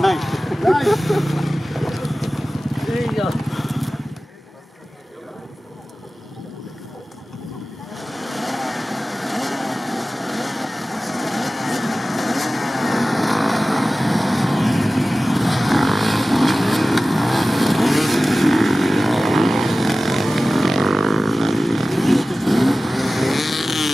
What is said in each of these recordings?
ないない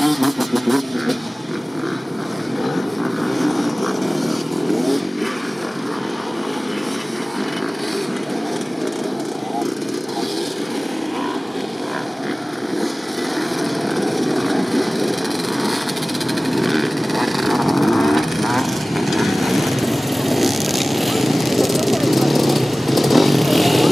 no, no.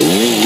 Mm-hmm.